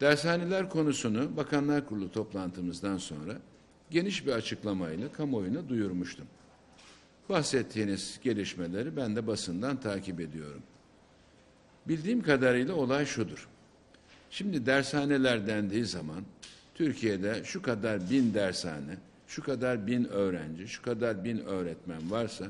Dershaneler konusunu Bakanlar Kurulu toplantımızdan sonra geniş bir açıklamayla kamuoyuna duyurmuştum. Bahsettiğiniz gelişmeleri ben de basından takip ediyorum. Bildiğim kadarıyla olay şudur. Şimdi dershaneler dendiği zaman Türkiye'de şu kadar bin dershane, şu kadar bin öğrenci, şu kadar bin öğretmen varsa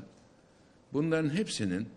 bunların hepsinin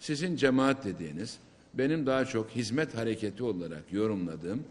sizin cemaat dediğiniz, benim daha çok hizmet hareketi olarak yorumladığım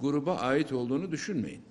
gruba ait olduğunu düşünmeyin.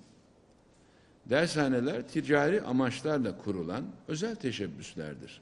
Dershaneler ticari amaçlarla kurulan özel teşebbüslerdir.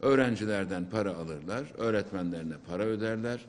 Öğrencilerden para alırlar, öğretmenlerine para öderler,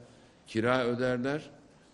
kira öderler.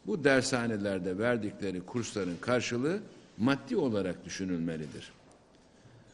Bu dershanelerde verdikleri kursların karşılığı maddi olarak düşünülmelidir.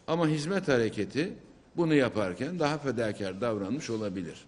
Ama hizmet hareketi bunu yaparken daha fedakar davranmış olabilir.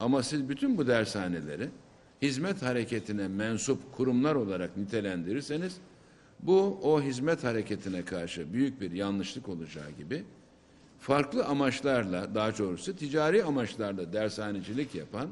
Ama siz bütün bu dershaneleri hizmet hareketine mensup kurumlar olarak nitelendirirseniz bu o hizmet hareketine karşı büyük bir yanlışlık olacağı gibi farklı amaçlarla daha doğrusu ticari amaçlarla dershanecilik yapan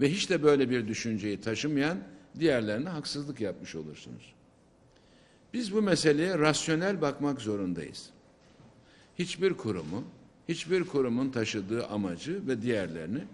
ve hiç de böyle bir düşünceyi taşımayan diğerlerine haksızlık yapmış olursunuz. Biz bu meseleye rasyonel bakmak zorundayız. Hiçbir kurumu, hiçbir kurumun taşıdığı amacı ve diğerlerini,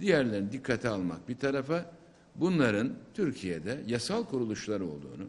diğerlerini dikkate almak bir tarafa, bunların Türkiye'de yasal kuruluşları olduğunu,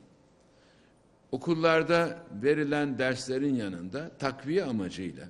okullarda verilen derslerin yanında takviye amacıyla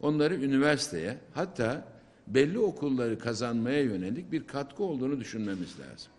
onları üniversiteye hatta belli okulları kazanmaya yönelik bir katkı olduğunu düşünmemiz lazım.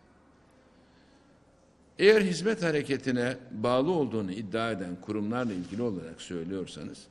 Eğer hizmet hareketine bağlı olduğunu iddia eden kurumlarla ilgili olarak söylüyorsanız,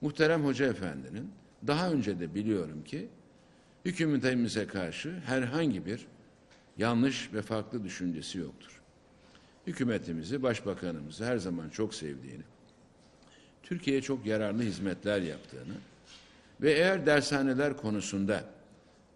muhterem hoca efendinin daha önce de biliyorum ki hükümetimize karşı herhangi bir yanlış ve farklı düşüncesi yoktur. Hükümetimizi, başbakanımızı her zaman çok sevdiğini, Türkiye'ye çok yararlı hizmetler yaptığını ve eğer dershaneler konusunda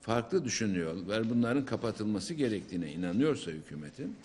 farklı düşünüyor ve bunların kapatılması gerektiğine inanıyorsa hükümetin,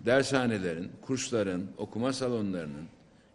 dershanelerin, kursların, okuma salonlarının,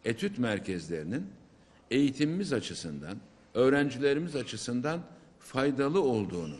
etüt merkezlerinin eğitimimiz açısından, öğrencilerimiz açısından faydalı olduğunu,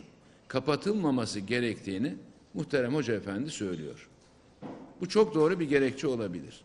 kapatılmaması gerektiğini muhterem hoca efendi söylüyor. Bu çok doğru bir gerekçe olabilir.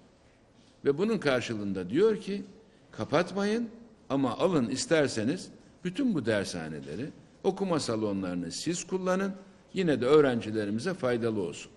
Ve bunun karşılığında diyor ki kapatmayın ama alın isterseniz bütün bu dershaneleri, okuma salonlarını siz kullanın. Yine de öğrencilerimize faydalı olsun.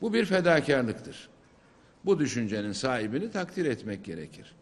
Bu bir fedakarlıktır. Bu düşüncenin sahibini takdir etmek gerekir.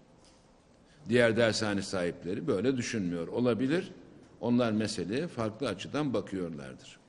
Diğer dershane sahipleri böyle düşünmüyor olabilir. Onlar meseleye farklı açıdan bakıyorlardır.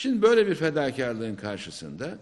Şimdi böyle bir fedakarlığın karşısında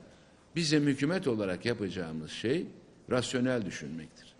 bizim hükümet olarak yapacağımız şey rasyonel düşünmektir.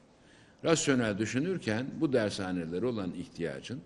Rasyonel düşünürken bu dershanelere olan ihtiyacın,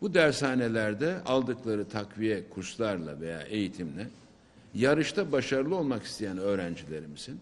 bu dershanelerde aldıkları takviye kurslarla veya eğitimle yarışta başarılı olmak isteyen öğrencilerimizin,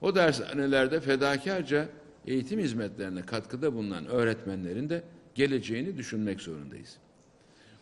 o dershanelerde fedakarca eğitim hizmetlerine katkıda bulunan öğretmenlerin de geleceğini düşünmek zorundayız.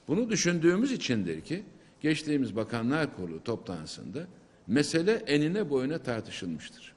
Bunu düşündüğümüz içindir ki geçtiğimiz Bakanlar Kurulu toplantısında mesele enine boyuna tartışılmıştır.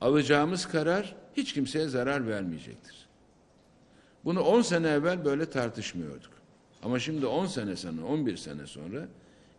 Alacağımız karar hiç kimseye zarar vermeyecektir. Bunu 10 sene evvel böyle tartışmıyorduk. Ama şimdi 10 sene sonra, 11 sene sonra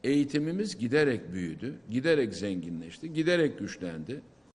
eğitimimiz giderek büyüdü, giderek zenginleşti, giderek güçlendi.